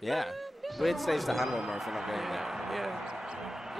Yeah. Weird stage to handle more if you're not going there. Yeah.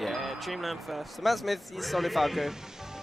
Yeah. Yeah, Dreamland first. So Matt Smith, he's solid Falco.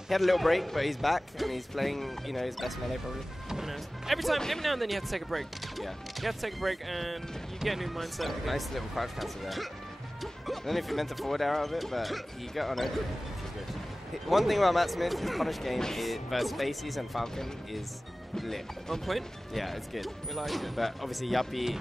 He had a little break, but he's back and he's playing, you know, his best melee probably. You every time, every now and then you have to take a break. Yeah. You have to take a break and you get a new mindset. Again. Nice little crouch cancel there. I don't know if you meant to forward air out of it, but he got on over, which is good. Hi- One thing about Matt Smith, his punish game is, versus Spaceys and Falcon is lit. On point. Yeah, it's good. We like it. But obviously Jeapie,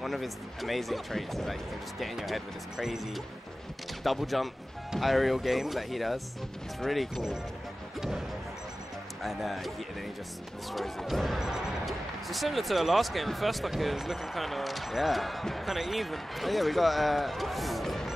one of his amazing traits is that you can just get in your head with this crazy double jump aerial game that he does. It's really cool. And, uh, he, and then he just destroys it. So similar to the last game, the first stock is looking kind of Yeah. kind of even. Oh yeah, we got uh,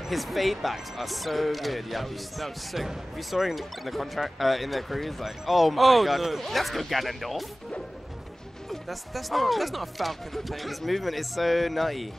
his fade backs are so good. That was, that was sick. If you saw in, in the contract uh, in the cruise, like, oh my Oh, god, no. let's go Ganondorf. That's that's not that's not a Falcon thing. His movement is so nutty.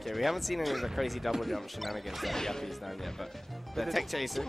Okay, we haven't seen any of the crazy double jump shenanigans that Jeapie's done yet, but the But tech chaser.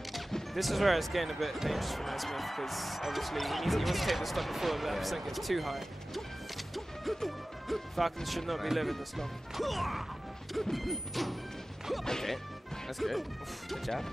This is where it's getting a bit dangerous for Matt Smith because obviously he, needs, he wants to take the stock before that percent gets too high. Falcons should not be living this long. Okay, that's good. Oof, Good jab.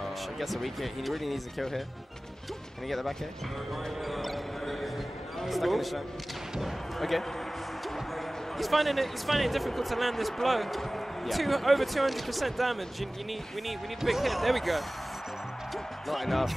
Oh, I guess a weak hit. He really needs a kill here. Can he get the back hit? Stuck in the shot. Okay. He's finding it. He's finding it difficult to land this blow. Yeah. Two, over 200% damage. You, you need. We need. We need a big hit. There we go. Not enough.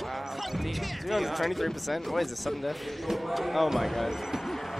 Wow. D- 23%? What is this, sudden death? Oh my god.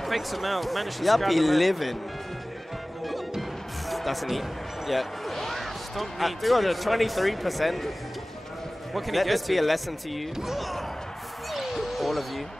Fakes him out. Manages to grab Jeapie him out. living. That's a neat. Yeah. Stomp At 223%. What can Let he this be a lesson to you. All of you.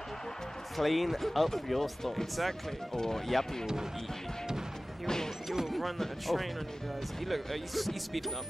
Clean up your stock. Exactly. Or Jeapie will eat you. He will, he will run a Oh. train on you guys. He look. Uh, he's, he's speeding up.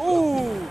Ooh.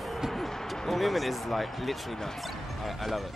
The movement is like literally nuts. I, I love it.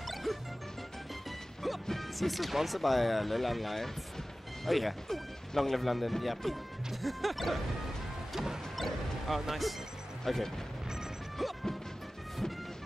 Is he sponsored by uh, Lowland Lions? Oh yeah. Long live London. Jeapie. Oh, nice. Okay.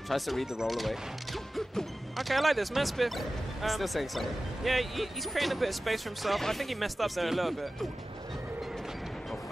Tries to read the roll away. Okay, I like this. Matt Smith. Um, Still saying something. yeah, he, he's creating a bit of space for himself. I think he messed up there a little bit.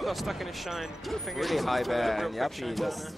Got stuck in his shine. Really high quick and shine just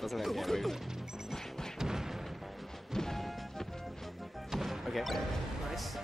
doesn't let get away. Okay. Nice.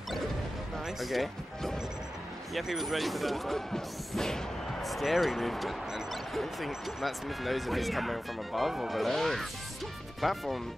Nice. Okay. Yep, he was ready for that. Scary movement. And I don't think Matt Smith knows if he's coming from above or below. The platform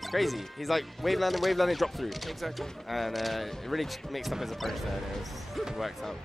is crazy. He's like wave landing, wave landing, drop through. Exactly. And uh, it really mixed up his approach there. and It, was, it worked out.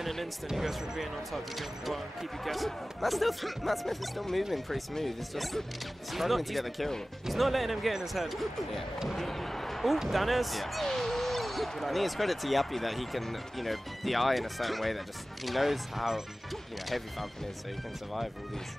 In an instant, he goes from being on top to being bottom. Keep you guessing. Matt, still, Matt Smith is still moving pretty smooth. It's just he's struggling not- to get the kill. He's not letting him get in his head. Yeah. Ooh, down airs. Yeah. I think it's credit to Jeapie that he can, you know, DI in a certain way that just he knows how, you know, heavy Falcon is, so he can survive all these,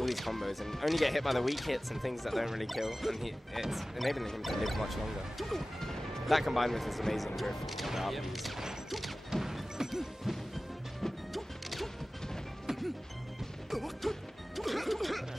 all these combos and only get hit by the weak hits and things that don't really kill, and he, it's enabling him to live much longer. That combined with his amazing grip, Yep.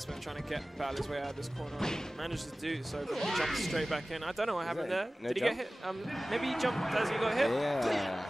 Been trying to get his way out of this corner. Managed to do so, but he jumped straight back in. I don't know what happened there. No Did he jump? get hit? Um, maybe he jumped as he got hit. Yeah.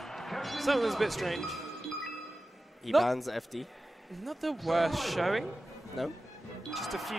Something was a bit strange. He No. bans FD. Not the worst showing. No. Just a few,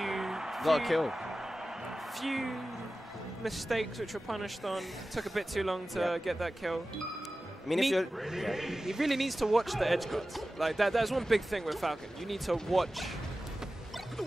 Got a few, kill. few mistakes which were punished on. Took a bit too long to Yeah. get that kill. I mean, Me- if you're, yeah. He really needs to watch the edge guards. Like that. That's one big thing with Falcon. You need to watch.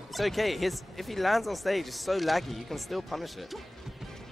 It's okay. His if he lands on stage, it's so laggy. You can still punish it.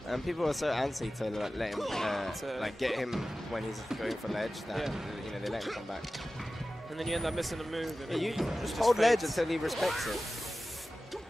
And people are so antsy to like, let him, uh, To- like get him when he's going for ledge that Yeah. you know they let him come back. And then you end up missing a move. And Yeah, you he just hold ledge until he respects it.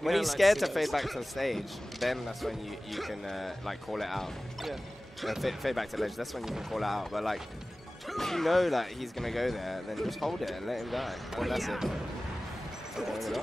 When don't he's like scared to to fade back to the stage, then that's when you you can uh, like call it out. Yeah. Uh, fade, fade back to ledge. That's when you can call it out. But like, if you know that he's gonna go there, then just hold it and let him die. And that's it. So, there we go.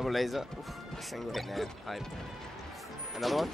Double laser. Oof, single hit there. Hype. Another one.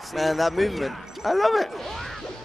See, Man, that movement. I love it.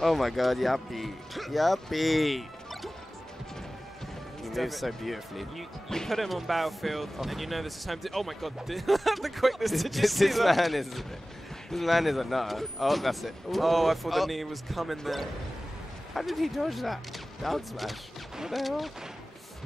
Oh my god, Jeapie. Jeapie. He moves so beautifully. You, you put him on battlefield, oh. and you know this is home. To, oh my god, the, quickness! You this see this man is This man is a nutter. Oh, that's it. Ooh. Oh, I thought Oh, the knee was coming there. How did he dodge that? Down smash. What the hell?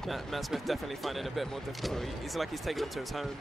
Matt, Matt Smith definitely finding it a bit more difficult. He- He's like he's taking him to his home.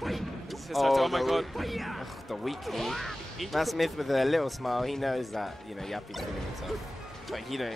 His Oh, oh, my god. Ugh, the weak knee. He- Matt Smith with a little smile, he knows that, you know, Jeapie's feeling himself. But, you know,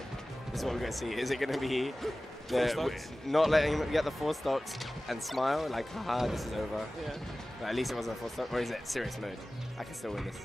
this is what we're going to see. Is it going to be the, not letting him get the four stocks and smile, like, haha, this is over. Yeah, But at least it wasn't a four stock. Or is it serious mode? I can still win this.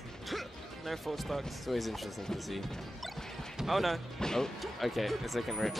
no four stocks. It's always interesting to see. Oh no. Oh, okay, the second rip.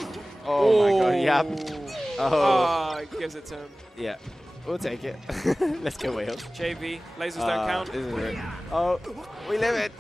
Oh my god, yep. Oh, Oh, he gives it to him. yeah. We'll take it. Let's go Wales. JV, lasers don't Uh, count. Is it. Oh, we live it.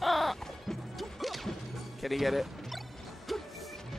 Ah. Can he get it?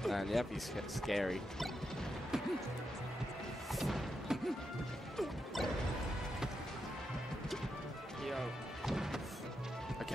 Man, yep, he's sca- scary.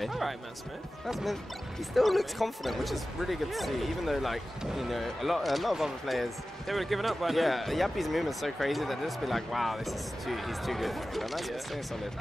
Okay. All right, Matt Smith. That's meant, he still looks confident, which is really good to see. Even though, like, you know, a lot, a lot of other players, They would have given up by now. yeah, Jeapie's movement's so crazy that they'll just be like, wow, this is too, he's too good. And that's Yeah. solid.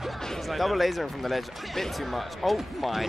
Like, Double no. lasering from the ledge, a bit too much. Oh my.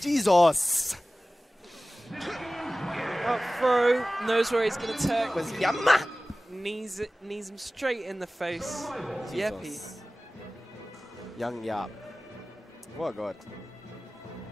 Jesus. Up throw, knows where he's gonna tech. Was Yamma. Knees it, knees him straight in the face. Jesus. Young Yap. What a god.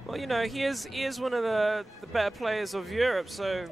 Well, you know, he is he is one of the, the better players of Europe, so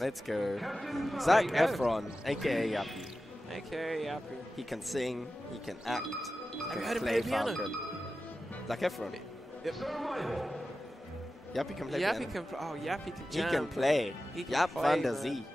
Let's go. Zac. Efron, aka Jeapie. aka Jeapie. He can sing, he can act, he can him play play piano? Falcon. Zac Efron. Yep. Jeapie can play Jeapie piano. can pl- oh Jeapie can He can play. He can Yap play, van der. Zee.